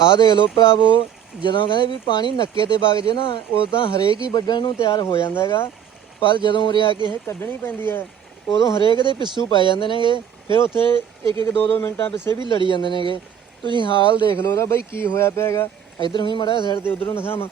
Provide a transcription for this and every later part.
ਆਹ ਦੇਖ ਲਓ ਭਰਾਵੋ, ਜਦੋਂ ਕਹਿੰਦੇ ਵੀ ਪਾਣੀ ਨੱਕੇ ਤੇ ਵਗ ਜੇ ਨਾ, ਉਦੋਂ ਤਾਂ ਹਰੇਕ ਹੀ ਵੱਢਣ ਨੂੰ ਤਿਆਰ ਹੋ ਜਾਂਦਾ ਹੈਗਾ। ਪਰ ਜਦੋਂ ਉਰੇ ਆ ਕੇ ਇਹ ਕੱਢਣੀ ਪੈਂਦੀ ਹੈ, ਉਦੋਂ ਹਰੇਕ ਦੇ ਪਿੱਸੂ ਪੈ ਜਾਂਦੇ ਨੇਗੇ। ਫਿਰ ਉੱਥੇ ਇੱਕ ਇੱਕ ਦੋ ਦੋ ਮਿੰਟਾਂ ਪਿੱਛੇ ਵੀ ਲੜੀ ਜਾਂਦੇ ਨੇਗੇ। ਤੁਸੀਂ ਹਾਲ ਦੇਖ ਲਓ ਉਹਦਾ ਬਾਈ ਕੀ ਹੋਇਆ ਪਿਆ ਹੈਗਾ। ਇੱਧਰ ਹੀ ਮੜਾ ਸਾਈਡ ਤੇ ਉਧਰੋਂ ਦਿਖਾਵਾਂ।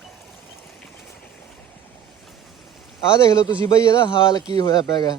ਆਹ ਦੇਖ ਲਓ ਤੁਸੀਂ ਬਾਈ ਇਹਦਾ ਹਾਲ ਕੀ ਹੋਇਆ ਪਿਆ ਹੈਗਾ।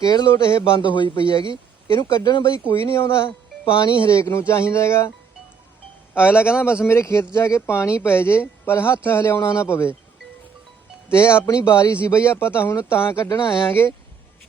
ਕਿਹੜ ਲੋਟ ਇਹ ਬੰਦ ਹੋਈ ਪਈ ਹੈਗੀ। ਇਹਨੂੰ ਕੱਢਣ ਬਈ ਕੋਈ ਨਹੀਂ ਆਉਂਦਾ। ਪਾਣੀ ਹਰੇਕ ਨੂੰ ਚਾਹੀਦਾ ਹੈਗਾ। ਅਗਲਾ ਕਹਿੰਦਾ, ਬਸ ਮੇਰੇ ਖੇਤ 'ਚ ਆ ਕੇ ਪਾਣੀ ਪੈ ਜੇ, ਪਰ ਹੱਥ ਹਲਿਆਉਣਾ ਨਾ ਪਵੇ। ਤੇ ਆਪਣੀ ਬਾਰੀ ਸੀ ਬਈ, ਆਪਾਂ ਤਾਂ ਹੁਣ ਤਾਂ ਕੱਢਣ ਆਇਆਂਗੇ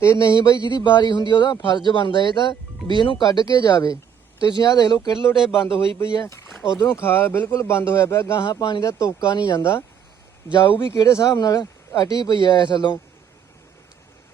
ਤੇ ਨਹੀਂ ਬਈ, ਜਿਹਦੀ ਬਾਰੀ ਹੁੰਦੀ ਉਹਦਾ ਫਰਜ਼ ਬਣਦਾ ਇਹ ਤਾਂ ਵੀ ਇਹਨੂੰ ਕੱਢ ਕੇ ਜਾਵੇ। ਤੁਸੀਂ ਆਹ ਦੇਖ ਲਓ ਕਿਹੜੇ ਲੋਟ ਇਹ ਬੰਦ ਹੋਈ ਪਈ ਹੈ ਉਧਰੋਂ ਖਾਲ ਬਿਲਕੁਲ ਬੰਦ ਹੋਇਆ ਪਿਆ, ਗਾਹਾਂ ਪਾਣੀ ਦਾ ਤੋਕਾ ਨਹੀਂ ਜਾਂਦਾ। ਜਾਊ ਵੀ ਕਿਹੜੇ ਹਿਸਾਬ ਨਾਲ ਅਟੀ ਪਈ ਐ ਇਸ ਥੱਲੋਂ।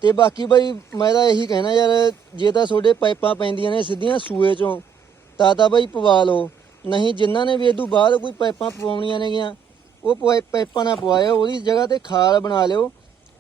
ਤੇ ਬਾਕੀ ਬਈ, ਮੈਂ ਤਾਂ ਇਹੀ ਕਹਿਣਾ ਯਾਰ, ਜੇ ਤਾਂ ਤੁਹਾਡੇ ਪਾਈਪਾਂ ਪੈਂਦੀਆਂ ਨੇ ਸਿੱਧੀਆਂ ਸੂਏ ਚੋਂ, ਤਾਂ ਤਾਂ ਬਈ ਪਵਾ ਲਓ। ਨਹੀਂ, ਜਿਨ੍ਹਾਂ ਨੇ ਵੀ ਇਹ ਤੋਂ ਬਾਅਦ ਕੋਈ ਪਾਈਪਾਂ ਪਵਾਉਣੀਆਂ ਨੇਗੀਆਂ, ਉਹ ਪਾਈ- ਪਾਈਪਾਂ ਨਾ ਪਵਾਇਓ, ਉਹਦੀ ਜਗ੍ਹਾ ਤੇ ਖਾਲ ਬਣਾ ਲਿਓ,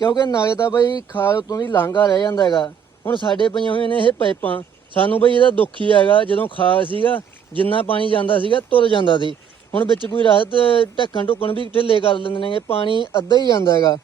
ਕਿਉਂਕਿ ਨਾਲੇ ਤਾਂ ਬਈ ਖਾਲ ਉਤੋਂ ਦੀ ਲਾਂਘਾ ਰਹਿ ਜਾਂਦਾ ਹੈਗਾ। ਹੁਣ ਸਾਡੇ ਪਈਆਂ ਹੋਈਆਂ ਨੇ ਇਹ ਪਾਈਪਾਂ, ਸਾਨੂੰ ਬਈ ਇਹਦਾ ਦੁੱਖ ਹੀ ਹੈਗਾ, ਜਦੋਂ ਖਾਲ ਸੀਗਾ, ਜਿੰਨਾ ਪਾਣੀ ਜਾਂਦਾ ਸੀਗਾ, ਤੁਰ ਜਾਂਦਾ ਸੀ। ਹੁਣ ਵਿੱਚ ਕੋਈ ਰਾਹਤ, ਢੱਕਣ ਢੁੱਕਣ ਵੀ ਢਿੱਲੇ ਕਰ ਲੈਂਦੇ ਨੇਗੇ, ਪਾਣੀ ਅੱਧਾ ਹੀ ਜਾਂਦਾ ਹੈਗਾ।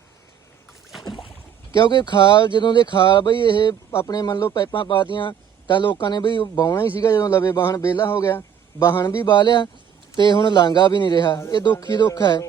ਕਿਉਂਕਿ ਖਾਲ, ਜਦੋਂ ਦੇ ਖਾਲ ਬਈ ਇਹ ਆਪਣੇ ਮੰਨ ਲਓ ਪਾਈਪਾਂ ਪਾਤੀਆਂ ਤਾਂ ਲੋਕਾਂ ਨੇ ਬਈ ਬਾਉਣਾ ਹੀ ਸੀਗਾ ਜਦੋਂ ਲਵੇ ਵਾਹਣ ਬੇਲਾ ਹੋ ਗਿਆ। ਵਾਹਣ ਵੀ ਬਾਹ ਲਿਆ ਤੇ ਹੁਣ ਲਾਂਗਾ ਵੀ ਨਹੀਂ ਰਿਹਾ। ਇਹ ਦੁੱਖ ਹੀ ਦੁੱਖ ਹੈ।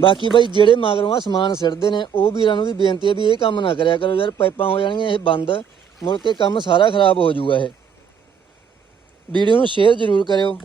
ਬਾਕੀ ਬਈ ਜਿਹੜੇ ਮਗਰੋਂ ਆ ਸਮਾਨ ਸਿੱਟਦੇ ਨੇ, ਉਹ ਵੀਰਾਂ ਨੂੰ ਵੀ ਬੇਨਤੀ ਹੈ ਵੀ ਇਹ ਕੰਮ ਨਾ ਕਰਿਆ ਕਰੋ ਯਾਰ, ਪਾਈਪਾਂ ਹੋ ਜਾਣਗੀਆਂ, ਇਹ ਬੰਦ। ਮੁੜ ਕੇ ਕੰਮ ਸਾਰਾ ਖਰਾਬ ਹੋ ਜਾਊਗਾ ਇਹ। ਵੀਡੀਓ ਨੂੰ ਸ਼ੇਅਰ ਜ਼ਰੂਰ ਕਰਿਓ।